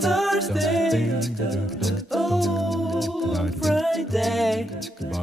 Thursday, oh, Friday,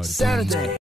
Saturday.